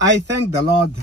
I thank the Lord.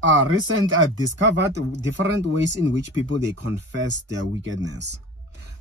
Uh, recent, I've discovered different ways in which people they confess their wickedness.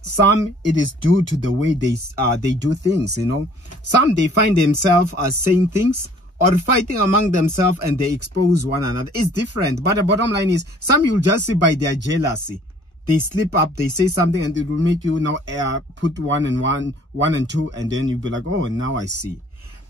Some it is due to the way they uh, they do things. You know, some they find themselves uh, saying things or fighting among themselves and they expose one another. It's different. But the bottom line is, some you'll just see by their jealousy. They slip up, they say something, and it will make you now uh, put one and one, one and two, and then you'll be like, oh, now I see.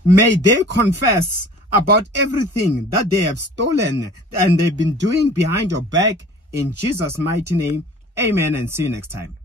May they confess about everything that they have stolen and they've been doing behind your back in Jesus' mighty name. Amen and see you next time.